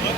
Amerikalı.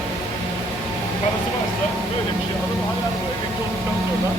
Parası varsa böyle bir şey. Adam hala bu emekli olduktan sonra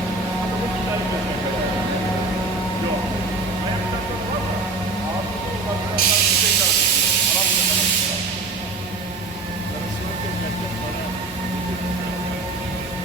adamın güzellik mesela. Yok. Ayaklarında var mı? Biraz daha bir şey lazım. Adam bunu yapamıyor. Karısını temizlerken bana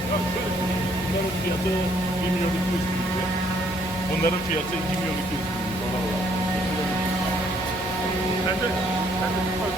Yok böyle bir şey. Bunların fiyatı 1 milyon 200 bin lira. Bunların fiyatı 2 milyon 200 bin dolar olan. Sen de, sen de tutmak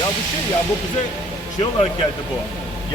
Ya bu şey ya bu bize şey olarak geldi bu.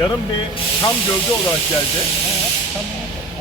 Yarım bir tam gövde olarak geldi.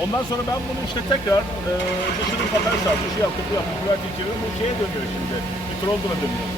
Ondan sonra ben bunu işte tekrar e, işte şunu papel sardı, şey yaptık, bu yaptık, güvercin çeviriyorum. Bu şeye dönüyor şimdi. Bir trollbuna dönüyor.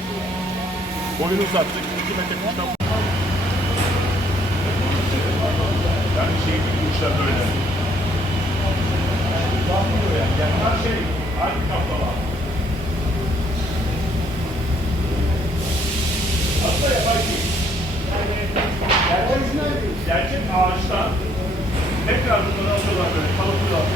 Boyunu uzattık, 2 metre kuştan. Yani şey bu işler böyle.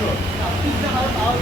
Şu.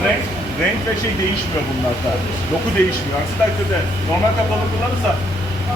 Renk, renk ve şey değişmiyor bunlarda. Doku değişmiyor. Aksi takdirde normal kapalı kullanırsa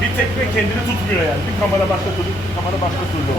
bir tekme kendini tutmuyor yani. Bir kamera başka türlü, bir kamera başka türlü.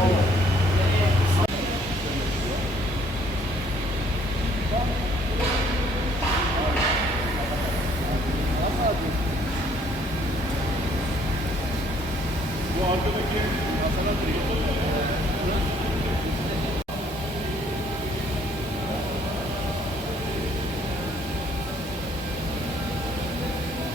Bu arkadaki masalar da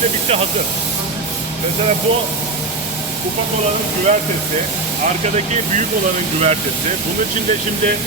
içinde bitti hazır. Mesela bu ufak olanın güvertesi, arkadaki büyük olanın güvertesi. Bunun içinde şimdi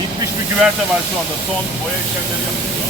bitmiş bir güverte var şu anda. Son boya işlemleri yapılıyor.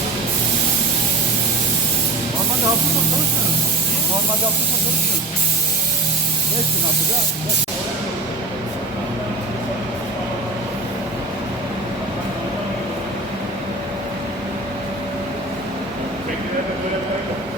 Normalde sonu çalışmıyoruz. Normalde sonu çalışmıyoruz. Beş gün haftada. Beş Teknelerde böyle bir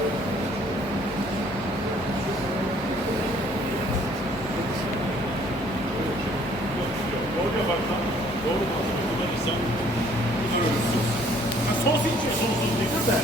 Sos için sonsuz değildir de.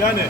Yani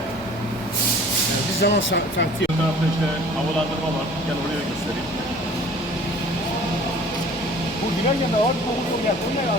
Bir zaman taktiği. bu tarafta işte havalandırma var. Gel oraya göstereyim. Bu girerken de ağır kokuyor geldi. Bu ne ya?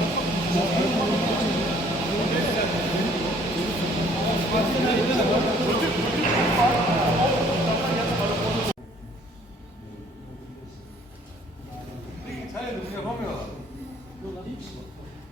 İtalya'da bunu yapamıyorlar.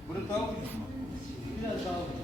Burada daha ucuz mu? Yavuz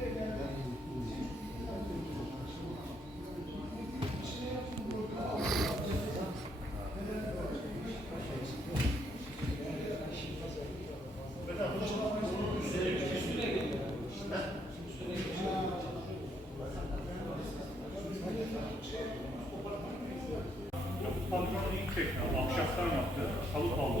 Balkan'ın ilk tekne. Ahşaptan yaptı. Kalıp aldı.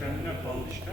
Kendine kaldı işte.